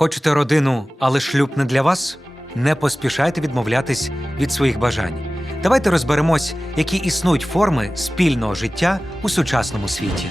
Хочете родину, але шлюб не для вас? Не поспішайте відмовлятись від своїх бажань. Давайте розберемось, які існують форми спільного життя у сучасному світі.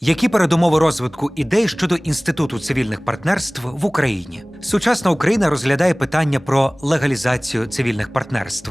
Які передумови розвитку ідей щодо інституту цивільних партнерств в Україні? Сучасна Україна розглядає питання про легалізацію цивільних партнерств,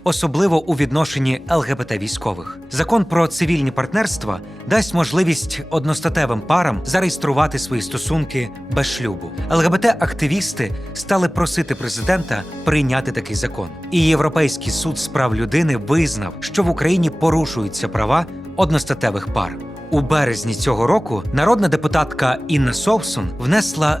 особливо у відношенні ЛГБТ військових. Закон про цивільні партнерства дасть можливість одностатевим парам зареєструвати свої стосунки без шлюбу. ЛГБТ-активісти стали просити президента прийняти такий закон. І Європейський суд з прав людини визнав, що в Україні порушуються права одностатевих пар. У березні цього року народна депутатка Інна Совсун внесла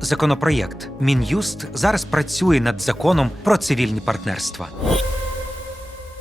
законопроєкт. Мін'юст зараз працює над законом про цивільні партнерства.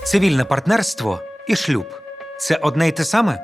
Цивільне партнерство і шлюб це одне й те саме.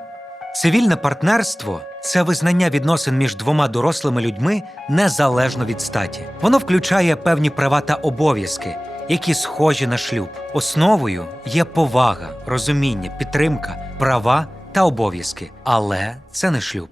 Цивільне партнерство це визнання відносин між двома дорослими людьми незалежно від статі. Воно включає певні права та обов'язки, які схожі на шлюб. Основою є повага, розуміння, підтримка, права та обов'язки, але це не шлюб.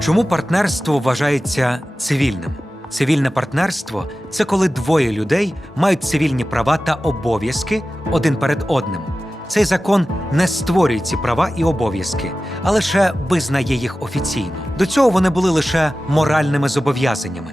Чому партнерство вважається цивільним? Цивільне партнерство це коли двоє людей мають цивільні права та обов'язки один перед одним. Цей закон не створює ці права і обов'язки, а лише визнає їх офіційно. До цього вони були лише моральними зобов'язаннями.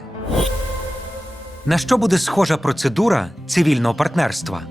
На що буде схожа процедура цивільного партнерства?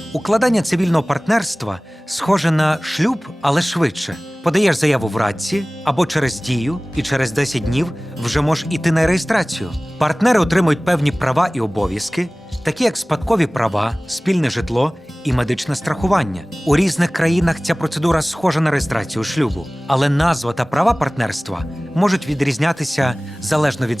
Укладання цивільного партнерства схоже на шлюб, але швидше. Подаєш заяву в радці або через дію, і через 10 днів вже можеш іти на реєстрацію. Партнери отримують певні права і обов'язки, такі як спадкові права, спільне житло і медичне страхування. У різних країнах ця процедура схожа на реєстрацію шлюбу, але назва та права партнерства можуть відрізнятися залежно від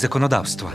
законодавства.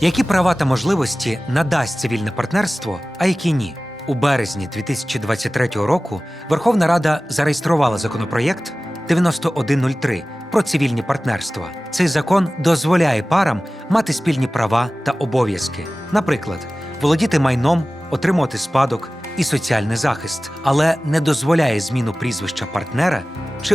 Які права та можливості надасть цивільне партнерство, а які ні? У березні 2023 року Верховна Рада зареєструвала законопроєкт 9103 про цивільні партнерства. Цей закон дозволяє парам мати спільні права та обов'язки, наприклад, володіти майном, отримувати спадок і соціальний захист, але не дозволяє зміну прізвища партнера чи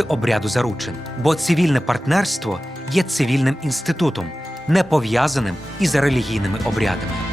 обряду заручин, бо цивільне партнерство є цивільним інститутом, не пов'язаним із релігійними обрядами.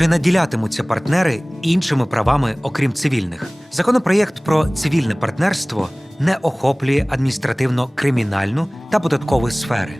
Чи наділятимуться партнери іншими правами, окрім цивільних? Законопроєкт про цивільне партнерство не охоплює адміністративно-кримінальну та податкову сфери.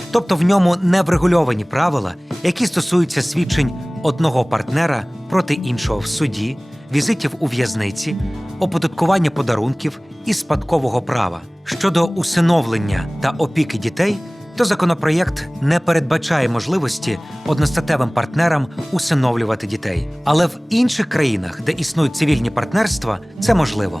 Тобто в ньому не врегульовані правила, які стосуються свідчень одного партнера проти іншого в суді, візитів у в'язниці, оподаткування подарунків і спадкового права. Щодо усиновлення та опіки дітей, то законопроєкт не передбачає можливості одностатевим партнерам усиновлювати дітей. Але в інших країнах, де існують цивільні партнерства, це можливо.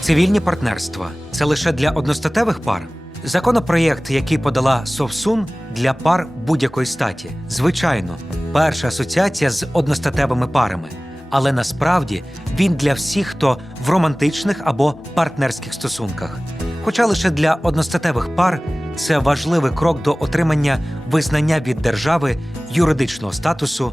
Цивільні партнерства це лише для одностатевих пар. Законопроєкт, який подала Совсун для пар будь-якої статі. Звичайно, перша асоціація з одностатевими парами. Але насправді він для всіх, хто в романтичних або партнерських стосунках. Хоча лише для одностатевих пар це важливий крок до отримання визнання від держави юридичного статусу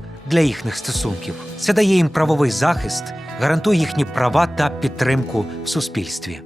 для їхніх стосунків. Це дає їм правовий захист, гарантує їхні права та підтримку в суспільстві.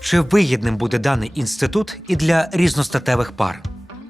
Чи вигідним буде даний інститут і для різностатевих пар?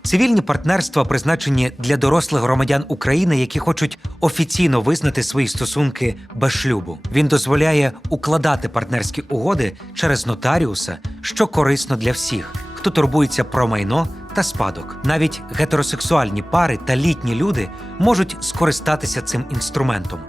Цивільні партнерства призначені для дорослих громадян України, які хочуть офіційно визнати свої стосунки без шлюбу. Він дозволяє укладати партнерські угоди через нотаріуса, що корисно для всіх, хто турбується про майно та спадок. Навіть гетеросексуальні пари та літні люди можуть скористатися цим інструментом.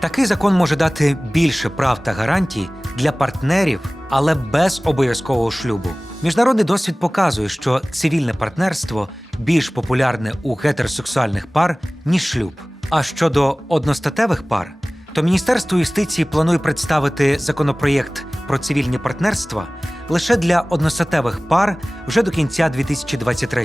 Такий закон може дати більше прав та гарантій для партнерів, але без обов'язкового шлюбу. Міжнародний досвід показує, що цивільне партнерство більш популярне у гетеросексуальних пар, ніж шлюб. А щодо одностатевих пар, то Міністерство юстиції планує представити законопроєкт про цивільні партнерства лише для одностатевих пар вже до кінця 2023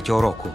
року.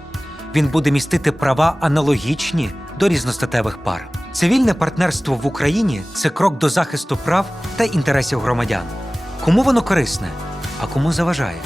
Він буде містити права аналогічні до різностатевих пар. Цивільне партнерство в Україні це крок до захисту прав та інтересів громадян. Кому воно корисне, а кому заважає?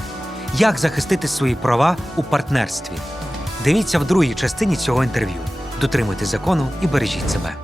Як захистити свої права у партнерстві? Дивіться в другій частині цього інтерв'ю. Дотримуйте закону і бережіть себе.